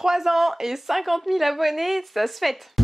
3 ans et 50 000 abonnés, ça se fête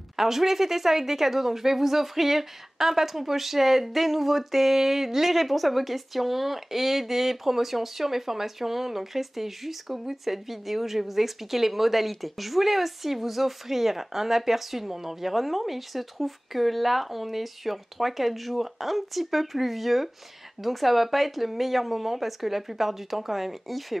Alors je voulais fêter ça avec des cadeaux, donc je vais vous offrir un patron pochette, des nouveautés, les réponses à vos questions et des promotions sur mes formations. Donc restez jusqu'au bout de cette vidéo, je vais vous expliquer les modalités. Je voulais aussi vous offrir un aperçu de mon environnement, mais il se trouve que là on est sur 3-4 jours un petit peu pluvieux. Donc ça va pas être le meilleur moment parce que la plupart du temps quand même il fait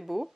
beau.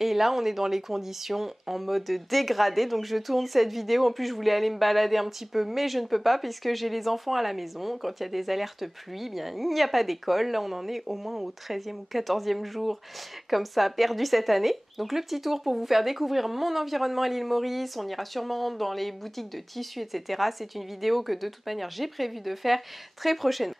Et là, on est dans les conditions en mode dégradé. Donc je tourne cette vidéo. En plus, je voulais aller me balader un petit peu, mais je ne peux pas puisque j'ai les enfants à la maison. Quand il y a des alertes pluie, eh bien il n'y a pas d'école. Là, on en est au moins au 13e ou 14e jour comme ça perdu cette année. Donc le petit tour pour vous faire découvrir mon environnement à l'île Maurice. On ira sûrement dans les boutiques de tissus, etc. C'est une vidéo que de toute manière j'ai prévu de faire très prochainement.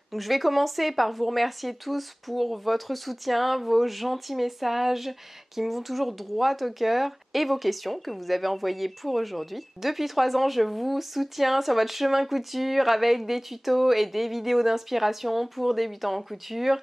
Je vais commencer par vous remercier tous pour votre soutien, vos gentils messages qui me vont toujours droit au cœur vos questions que vous avez envoyées pour aujourd'hui. Depuis trois ans, je vous soutiens sur votre chemin couture avec des tutos et des vidéos d'inspiration pour débutants en couture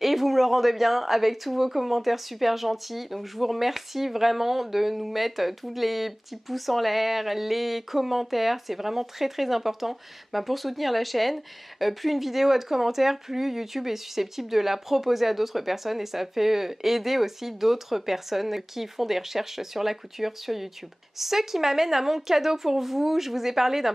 et vous me le rendez bien avec tous vos commentaires super gentils. Donc je vous remercie vraiment de nous mettre tous les petits pouces en l'air, les commentaires, c'est vraiment très très important ben, pour soutenir la chaîne. Euh, plus une vidéo a de commentaires, plus YouTube est susceptible de la proposer à d'autres personnes et ça fait euh, aider aussi d'autres personnes qui font des recherches sur la sur YouTube. Ce qui m'amène à mon cadeau pour vous, je vous ai parlé d'un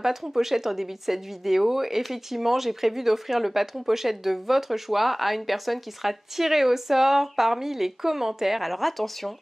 patron pochette en début de cette vidéo. Effectivement, j'ai prévu d'offrir le patron pochette de votre choix à une personne qui sera tirée au sort parmi les commentaires. Alors attention,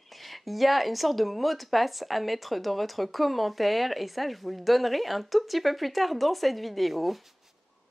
il y a une sorte de mot de passe à mettre dans votre commentaire et ça je vous le donnerai un tout petit peu plus tard dans cette vidéo.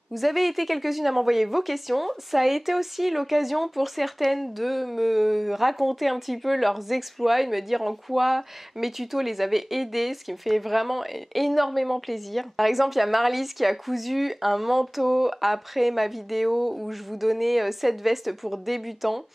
Vous avez été quelques-unes à m'envoyer vos questions. Ça a été aussi l'occasion pour certaines de me raconter un petit peu leurs exploits et de me dire en quoi mes tutos les avaient aidés, ce qui me fait vraiment énormément plaisir. Par exemple, il y a Marlise qui a cousu un manteau après ma vidéo où je vous donnais cette euh, veste pour débutants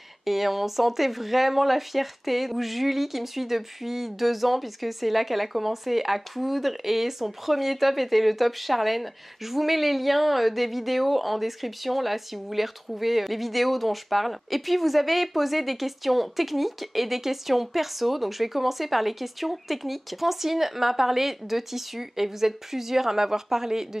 et on sentait vraiment la fierté. Ou Julie qui me suit depuis deux ans puisque c'est là qu'elle a commencé à coudre et son premier top était le top Charlène. Je vous mets les liens euh, des vidéos en description là si vous voulez retrouver euh, les vidéos dont je parle. Et puis vous avez posé des questions techniques et des questions perso donc je vais commencer par les questions techniques. Francine m'a parlé de tissu et vous êtes plusieurs à m'avoir parlé de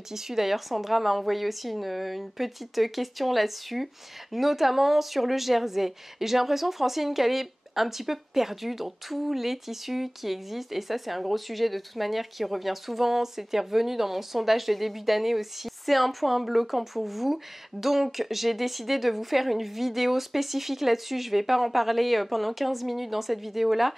tissu. D'ailleurs Sandra m'a envoyé aussi une, une petite question là-dessus notamment sur le jersey. Et j'ai l'impression, Francine, qu'elle est un petit peu perdue dans tous les tissus qui existent et ça c'est un gros sujet de toute manière qui revient souvent, c'était revenu dans mon sondage de début d'année aussi c'est un point bloquant pour vous. Donc j'ai décidé de vous faire une vidéo spécifique là-dessus. Je vais pas en parler euh, pendant 15 minutes dans cette vidéo-là.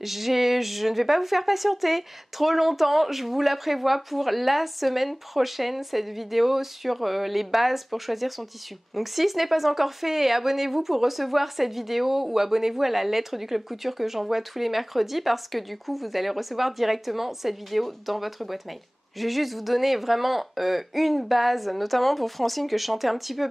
Je ne vais pas vous faire patienter trop longtemps. Je vous la prévois pour la semaine prochaine, cette vidéo sur euh, les bases pour choisir son tissu. Donc si ce n'est pas encore fait, abonnez-vous pour recevoir cette vidéo ou abonnez-vous à la lettre du Club Couture que j'envoie tous les mercredis parce que du coup vous allez recevoir directement cette vidéo dans votre boîte mail. Je vais juste vous donner vraiment euh, une base, notamment pour Francine que je chantais un petit peu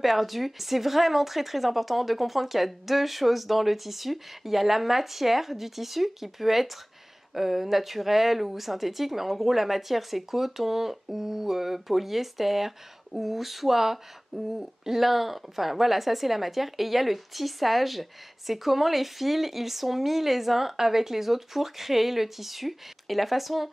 perdue. C'est vraiment très très important de comprendre qu'il y a deux choses dans le tissu. Il y a la matière du tissu qui peut être euh, naturelle ou synthétique, mais en gros la matière c'est coton ou euh, polyester ou soie ou lin, enfin voilà ça c'est la matière. Et il y a le tissage, c'est comment les fils ils sont mis les uns avec les autres pour créer le tissu. Et la façon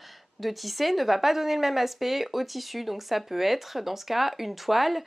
de tisser ne va pas donner le même aspect au tissu. Donc ça peut être dans ce cas une toile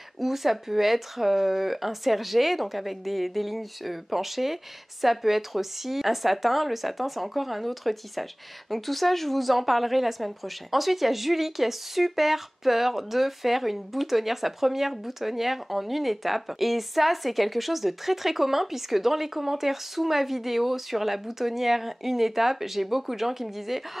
ou ça peut être euh, un sergé, donc avec des, lignes euh, penchées. Ça peut être aussi un satin. Le satin, c'est encore un autre tissage. Donc tout ça, je vous en parlerai la semaine prochaine. Ensuite, il y a Julie qui a super peur de faire une boutonnière, sa première boutonnière en une étape. Et ça, c'est quelque chose de très très commun puisque dans les commentaires sous ma vidéo sur la boutonnière une étape, j'ai beaucoup de gens qui me disaient oh,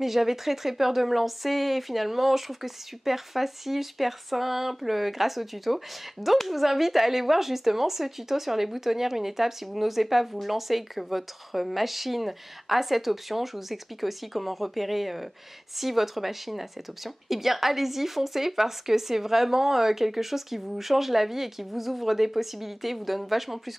mais j'avais très très peur de me lancer et finalement, je trouve que c'est super facile, super simple euh, grâce au tuto. Donc je vous invite à aller voir justement ce tuto sur les boutonnières une étape si vous n'osez pas vous lancer que votre machine a cette option. Je vous explique aussi comment repérer euh, si votre machine a cette option. Eh bien allez-y, foncez parce que c'est vraiment euh, quelque chose qui vous change la vie et qui vous ouvre des possibilités, vous donne vachement plus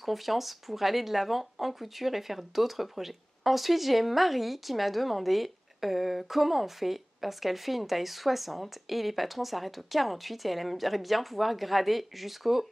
confiance pour aller de l'avant en couture et faire d'autres projets. Ensuite j'ai Marie qui m'a demandé euh, comment on fait? Parce qu'elle fait une taille 60 et les patrons s'arrêtent au 48 et elle aimerait bien pouvoir grader jusqu'au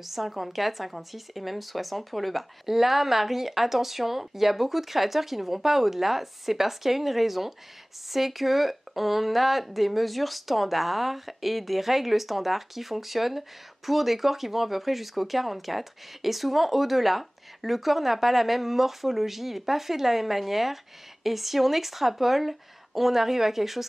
54, 56 et même 60 pour le bas. Là, Marie, attention, il y a beaucoup de créateurs qui ne vont pas au-delà, c'est parce qu'il y a une raison, c'est que on a des mesures standards et des règles standards qui fonctionnent pour des corps qui vont à peu près jusqu'au 44. Et souvent au-delà, le corps n'a pas la même morphologie, il n'est pas fait de la même manière. Et si on extrapole, on arrive à quelque chose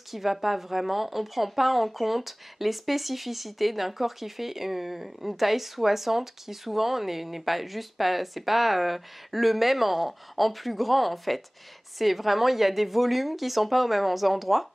qui va pas vraiment. On prend pas en compte les spécificités d'un corps qui fait euh, une, taille 60 qui souvent n'est pas juste pas c'est pas euh, le même en, en, plus grand en fait. C'est vraiment il y a des volumes qui sont pas au même endroit.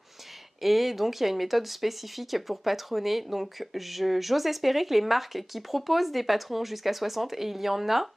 Et donc il y a une méthode spécifique pour patronner. Donc j'ose espérer que les marques qui proposent des patrons jusqu'à 60, et il y en a,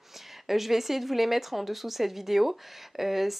euh, je vais essayer de vous les mettre en dessous de cette vidéo. Euh,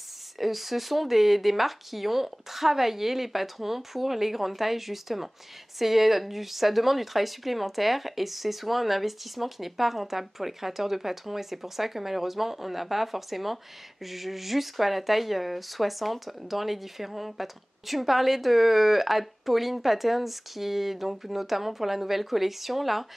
euh, ce sont des, marques qui ont travaillé les patrons pour les grandes tailles justement. ça demande du travail supplémentaire et c'est souvent un investissement qui n'est pas rentable pour les créateurs de patrons et c'est pour ça que malheureusement on n'a pas forcément jusqu'à la taille 60 dans les différents patrons. Tu me parlais de Pauline Patterns qui donc notamment pour la nouvelle collection là.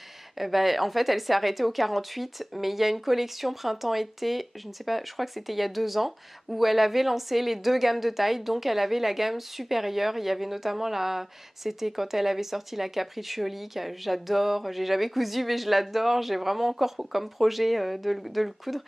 Euh, bah, en fait, elle s'est arrêtée au 48, mais il y a une collection printemps-été, je ne sais pas, je crois que c'était il y a deux ans, où elle avait lancé les deux gammes de taille, donc elle avait la gamme supérieure. Il y avait notamment la, c'était quand elle avait sorti la Capriccioli, que j'adore, j'ai jamais cousu, mais je l'adore, j'ai vraiment encore comme projet euh, de, le coudre.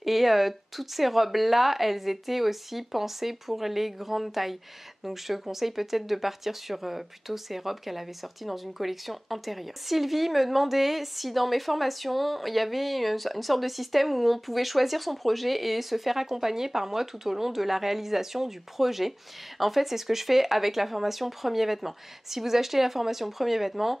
Et euh, toutes ces robes-là, elles étaient aussi pensées pour les grandes tailles. Donc je te conseille peut-être de partir sur plutôt ces robes qu'elle avait sorties dans une collection antérieure. Sylvie me demandait si dans mes formations, il y avait une, sorte de système où on pouvait choisir son projet et se faire accompagner par moi tout au long de la réalisation du projet. En fait, c'est ce que je fais avec la formation premier vêtement. Si vous achetez la formation premier vêtement,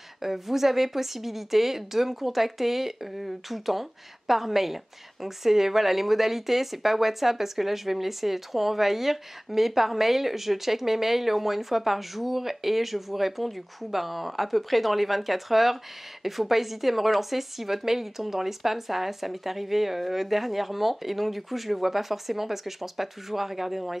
euh, vous avez possibilité de me contacter euh, tout le temps par mail. Donc c'est voilà les modalités, c'est pas WhatsApp parce que là je vais me laisser trop envahir, mais par mail, je check mes mails au moins une fois par jour et je vous réponds du coup ben, à peu près dans les 24 heures. Il faut pas hésiter à me relancer si votre mail il tombe dans les spams, ça, m'est arrivé euh, dernièrement et donc du coup je le vois pas forcément parce que je pense pas toujours à regarder dans les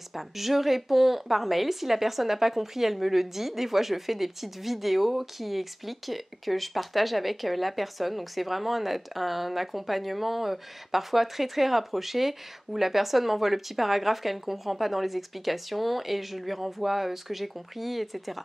spams. Je réponds par mail, si la personne n'a pas compris elle me le dit, des fois je fais des petites vidéos qui expliquent que je partage avec euh, la personne, donc c'est vraiment un accompagnement euh, parfois très très rapproché où la personne m'envoie le petit paragraphe qu'elle ne comprend pas dans les explications et je lui renvoie euh, ce que j'ai compris, etc.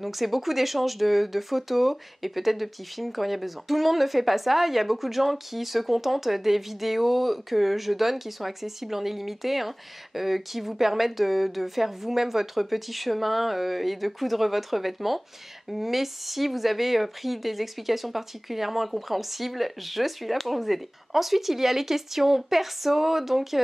Donc c'est beaucoup d'échanges de, photos et peut-être de petits films quand il y a besoin. Tout le monde ne fait pas ça, il y a beaucoup de gens qui se contentent des vidéos que je donne qui sont accessibles en illimité, hein, euh, qui vous permettent de, faire vous-même votre petit chemin euh, et de coudre votre vêtement. Mais si vous avez euh, pris des explications particulièrement incompréhensibles, je suis là pour vous aider. Ensuite, il y a les questions perso. Donc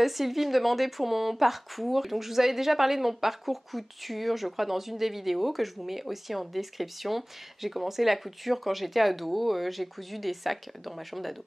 Sylvie me demandait pour mon parcours. Donc je vous avais déjà parlé de mon parcours couture, je crois, dans une des vidéos que je vous mets aussi en description. J'ai commencé la couture quand j'étais ado, euh, j'ai cousu des sacs dans ma chambre d'ado.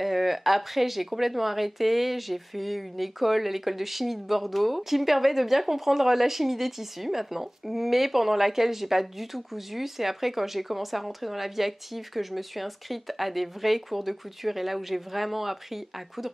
Euh, après, j'ai complètement arrêté. J'ai fait une école, l'école de chimie de Bordeaux, qui me permet de bien comprendre la chimie des tissus maintenant, mais pendant laquelle j'ai pas du tout cousu. C'est après, quand j'ai commencé à rentrer dans la vie active, que je me suis inscrite à des vrais cours de couture et là où j'ai vraiment appris à coudre.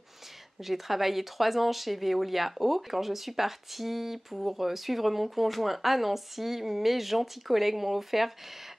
J'ai travaillé trois ans chez Veolia O. Quand je suis partie pour euh, suivre mon conjoint à Nancy, mes gentils collègues m'ont offert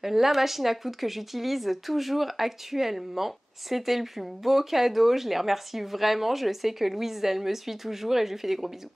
la machine à coudre que j'utilise toujours actuellement. C'était le plus beau cadeau, je les remercie vraiment. Je sais que Louise, elle me suit toujours et je lui fais des gros bisous.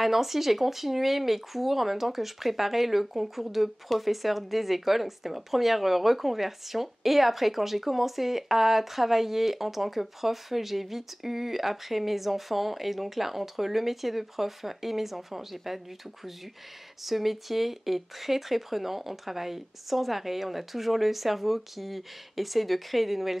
À Nancy, j'ai continué mes cours en même temps que je préparais le concours de professeur des écoles. Donc c'était ma première euh, reconversion. Et après, quand j'ai commencé à travailler en tant que prof, j'ai vite eu après mes enfants. Et donc là, entre le métier de prof et mes enfants, j'ai pas du tout cousu. Ce métier est très très prenant. On travaille sans arrêt. On a toujours le cerveau qui essaye de créer des nouvelles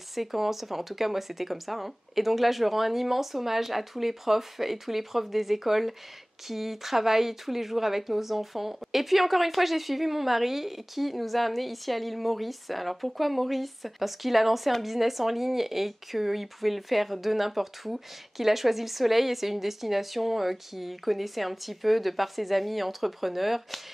séquences. Enfin, en tout cas, moi, c'était comme ça. Hein. Et donc là, je rends un immense hommage à tous les profs et tous les profs des écoles qui travaille tous les jours avec nos enfants. Et puis encore une fois, j'ai suivi mon mari qui nous a amenés ici à l'île Maurice. Alors pourquoi Maurice? Parce qu'il a lancé un business en ligne et qu'il pouvait le faire de n'importe où, qu'il a choisi le soleil et c'est une destination euh, qu'il connaissait un petit peu de par ses amis entrepreneurs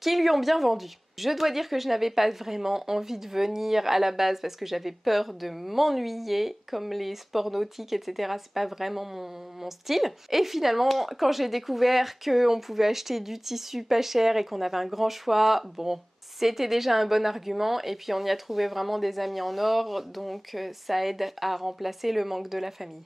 qui lui ont bien vendu. Je dois dire que je n'avais pas vraiment envie de venir à la base parce que j'avais peur de m'ennuyer, comme les sports nautiques, etc. C'est pas vraiment mon, style. Et finalement, quand j'ai découvert qu'on pouvait acheter du tissu pas cher et qu'on avait un grand choix, bon, c'était déjà un bon argument. Et puis on y a trouvé vraiment des amis en or, donc euh, ça aide à remplacer le manque de la famille.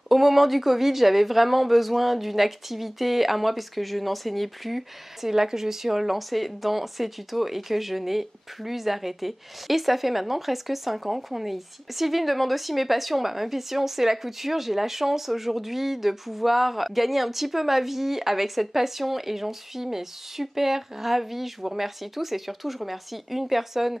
Au moment du Covid, j'avais vraiment besoin d'une activité à moi puisque je n'enseignais plus. C'est là que je suis lancée dans ces tutos et que je n'ai plus arrêté. Et ça fait maintenant presque 5 ans qu'on est ici. Sylvie me demande aussi mes passions. Bah, ma passion c'est la couture. J'ai la chance aujourd'hui de pouvoir gagner un petit peu ma vie avec cette passion et j'en suis mais super ravie. Je vous remercie tous et surtout je remercie une personne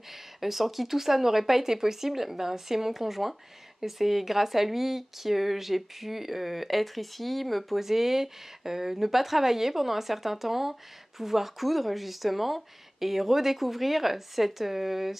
euh, sans qui tout ça n'aurait pas été possible. Ben, c'est mon conjoint. Et c'est grâce à lui que j'ai pu euh, être ici, me poser, euh, ne pas travailler pendant un certain temps, pouvoir coudre justement et redécouvrir cette, euh,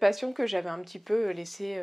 passion que j'avais un petit peu laissée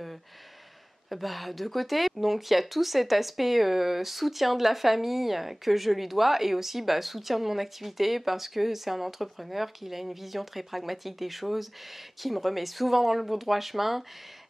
bah, de côté. Donc il y a tout cet aspect soutien de la famille que je lui dois et aussi bah, soutien de mon activité parce que c'est un entrepreneur qui a une vision très pragmatique des choses, qui me remet souvent dans le bon droit chemin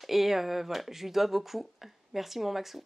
et euh, voilà, je lui dois beaucoup. Merci mon Maxou.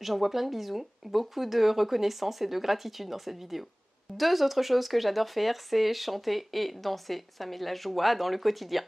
J'envoie plein de bisous, beaucoup de reconnaissance et de gratitude dans cette vidéo. Deux autres choses que j'adore faire, c'est chanter et danser. Ça met de la joie dans le quotidien.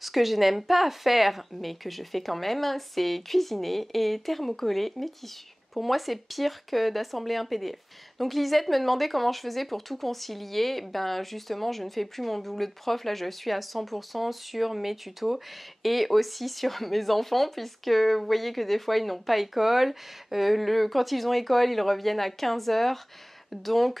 Ce que je n'aime pas faire, mais que je fais quand même, c'est cuisiner et thermocoller mes tissus. Pour moi, c'est pire que d'assembler un PDF. Donc Lisette me demandait comment je faisais pour tout concilier. Ben justement, je ne fais plus mon boulot de prof, là je suis à 100% sur mes tutos et aussi sur mes enfants puisque vous voyez que des fois ils n'ont pas école. Euh, quand ils ont école, ils reviennent à 15h. Donc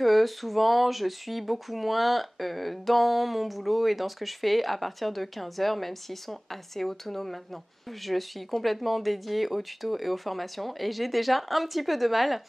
euh, souvent je suis beaucoup moins euh, dans mon boulot et dans ce que je fais à partir de 15h même s'ils sont assez autonomes maintenant. Je suis complètement dédiée aux tutos et aux formations et j'ai déjà un petit peu de mal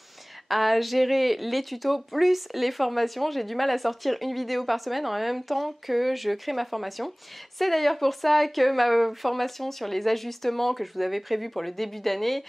à gérer les tutos plus les formations. J'ai du mal à sortir une vidéo par semaine en même temps que je crée ma formation. C'est d'ailleurs pour ça que ma formation sur les ajustements que je vous avais prévu pour le début d'année,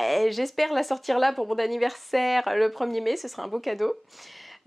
eh, j'espère la sortir là pour mon anniversaire le 1er mai, ce sera un beau cadeau.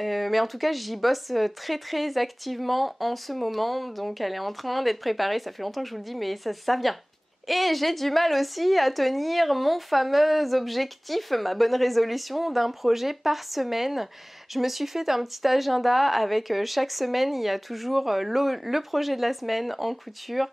Euh, mais en tout cas, j'y bosse très très activement en ce moment, donc elle est en train d'être préparée. Ça fait longtemps que je vous le dis, mais ça, ça vient. Et j'ai du mal aussi à tenir mon fameux objectif, ma bonne résolution d'un projet par semaine. Je me suis fait un petit agenda avec euh, chaque semaine, il y a toujours euh, le, projet de la semaine en couture.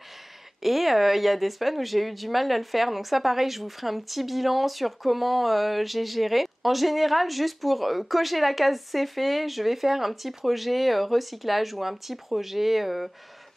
Et euh, il y a des semaines où j'ai eu du mal à le faire. Donc ça pareil, je vous ferai un petit bilan sur comment j'ai géré. En général, juste pour cocher la case c'est fait, je vais faire un petit projet recyclage ou un petit projet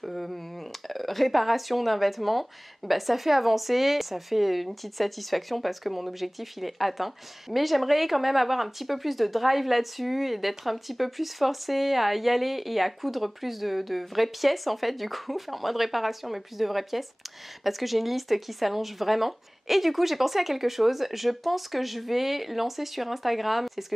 euh, réparation d'un vêtement, bah, ça fait avancer, ça fait une petite satisfaction parce que mon objectif il est atteint. Mais j'aimerais quand même avoir un petit peu plus de drive là-dessus et d'être un petit peu plus forcée à y aller et à coudre plus de, de vraies pièces en fait du coup, faire moins de réparation mais plus de vraies pièces. Parce que j'ai une liste qui s'allonge vraiment et du coup, j'ai pensé à quelque chose. Je pense que je vais lancer sur Instagram. C'est ce que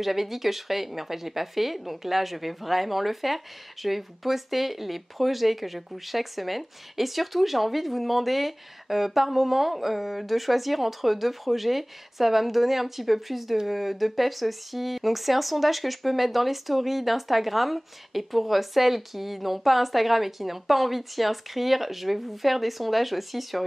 j'avais dit que je ferais, mais en fait, je l'ai pas fait. Donc là, je vais vraiment le faire. Je vais vous poster les projets que je couche chaque semaine. Et surtout, j'ai envie de vous demander euh, par moment euh, de choisir entre deux projets. Ça va me donner un petit peu plus de, de peps aussi. Donc c'est un sondage que je peux mettre dans les stories d'Instagram. Et pour celles qui n'ont pas Instagram et qui n'ont pas envie de s'y inscrire, je vais vous faire des sondages aussi sur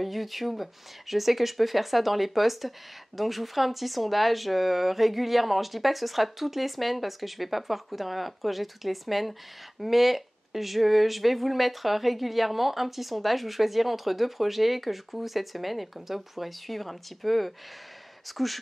YouTube. Je sais que je peux faire ça dans les posts. Donc je vous ferai un petit sondage euh, régulièrement. Je dis pas que ce sera toutes les semaines parce que je vais pas pouvoir coudre un projet toutes les semaines, mais je, vais vous le mettre régulièrement, un petit sondage. Vous choisirez entre deux projets que je couds cette semaine et comme ça vous pourrez suivre un petit peu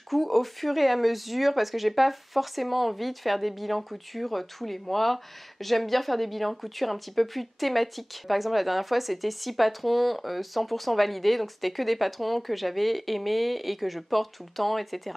couds au fur et à mesure parce que j'ai pas forcément envie de faire des bilans couture euh, tous les mois. J'aime bien faire des bilans couture un petit peu plus thématiques. Par exemple la dernière fois c'était 6 patrons 100% euh, validés donc c'était que des patrons que j'avais aimés et que je porte tout le temps etc.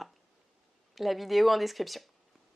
La vidéo en description.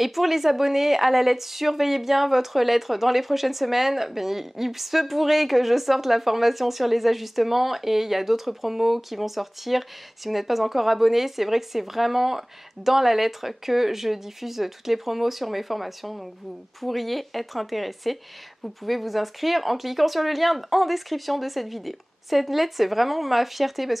Et pour les abonnés à la lettre, surveillez bien votre lettre dans les prochaines semaines. Ben, il se pourrait que je sorte la formation sur les ajustements et il y a d'autres promos qui vont sortir. Si vous n'êtes pas encore abonné, c'est vrai que c'est vraiment dans la lettre que je diffuse toutes les promos sur mes formations. Donc vous pourriez être intéressé. Vous pouvez vous inscrire en cliquant sur le lien en description de cette vidéo. Cette lettre, c'est vraiment ma fierté parce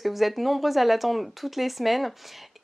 que vous êtes nombreuses à l'attendre toutes les semaines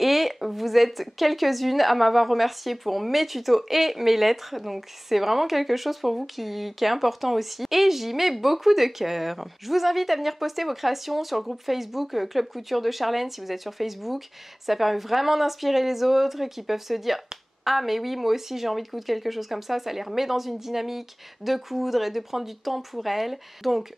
Et vous êtes quelques-unes à m'avoir remercié pour mes tutos et mes lettres. Donc c'est vraiment quelque chose pour vous qui, est important aussi. Et j'y mets beaucoup de cœur. Je vous invite à venir poster vos créations sur le groupe Facebook euh, Club Couture de Charlène si vous êtes sur Facebook. Ça permet vraiment d'inspirer les autres qui peuvent se dire ah mais oui moi aussi j'ai envie de coudre quelque chose comme ça, ça les remet dans une dynamique de coudre et de prendre du temps pour elles. Donc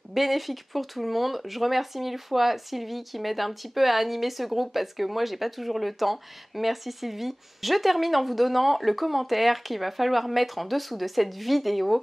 bénéfique pour tout le monde. Je remercie mille fois Sylvie qui m'aide un petit peu à animer ce groupe parce que moi j'ai pas toujours le temps. Merci Sylvie. Je termine en vous donnant le commentaire qu'il va falloir mettre en dessous de cette vidéo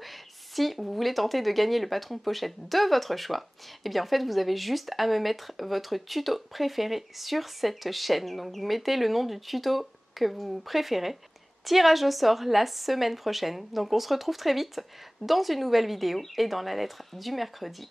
si vous voulez tenter de gagner le patron pochette de votre choix, et eh bien en fait vous avez juste à me mettre votre tuto préféré sur cette chaîne. Donc vous mettez le nom du tuto que vous préférez tirage au sort la semaine prochaine. Donc on se retrouve très vite dans une nouvelle vidéo et dans la lettre du mercredi.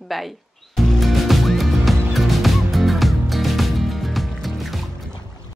Bye